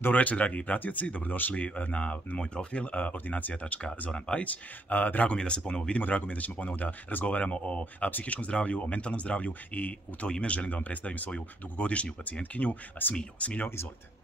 Dobro večer, dragi pratioci, dobrodošli e, na moj profil e, ordinacija.zoran Pajić. E, drago mi je da se ponovo vidimo, drago mi je da ćemo ponovo da razgovaramo o psihičkom zdravlju, o mentalnom zdravlju i u to ime želim da vam predstavim svoju dugogodišnju pacijentkinju Smilju. Smiljo, izvolite.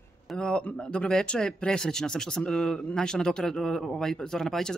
Dobro večer, presrećna sam što sam naišla na doktora ovaj, Zorana Pajića.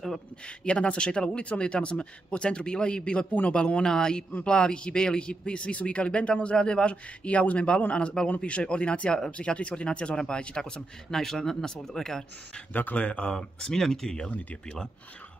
Jedan dan sam šetala ulicom i tamo sam po centru bila i bilo je puno balona i plavih i belih i svi su vikali mentalno zdravlje je važno i ja uzmem balon, a na balonu piše ordinacija, psihijatrijska ordinacija Zoran Pajić i tako sam naišla na, svog lekara. Dakle, Smilja niti je jela, niti je pila.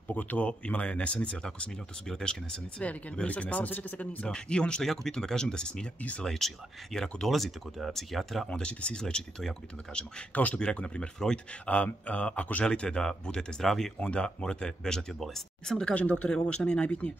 Pogotovo imala je nesanice, ali tako Smilja, to su bile teške nesanice. Velike, velike nesanice. se kad nisam. I ono što je jako bitno da kažem da se Smilja izlečila. Jer ako dolazite kod psihijatra, onda ćete se izlečiti, to je jako bitno da kažemo. Kao što bi rekao, na primjer, Freud, ako želite da budete zdravi, onda morate bežati od bolesti. Samo da kažem, doktore, ovo što mi je najbitnije.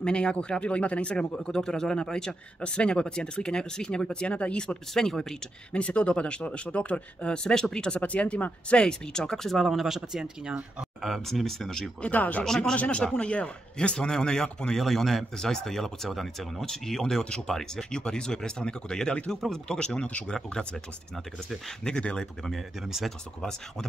mene je jako hrabrilo, imate na Instagramu kod doktora Zorana Pajića sve njegove pacijente, slike svih njegovih pacijenata i ispod sve njihove priče. Meni se to dopada što, što doktor sve što priča sa pacijentima, sve je ispričao. Kako se zvala ona vaša pacijentkinja? A, Smilja mislite na Živko? E da, ona, ona žena što je puno jela. Jeste, ona je, ona je jako puno jela i ona je zaista jela po ceo dan i celu noć i onda je otišla u Pariz. I u Parizu je prestala nekako da jede, ali to je upravo zbog toga što je ona otišla u, grad, u grad svetlosti. Znate, kada ste negdje gdje je lepo, gdje vam je, gdje vam je svetlost oko vas, onda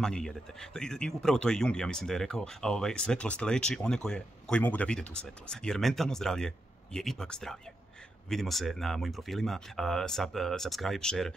manje jedete. I, i upravo to je Jung, ja mislim da je rekao, a ovaj, svetlost leči one koje, koji mogu da vide tu svetlost. Jer mentalno zdravlje je ipak zdravlje. Vidimo se na mojim profilima, uh, sub, uh, subscribe, share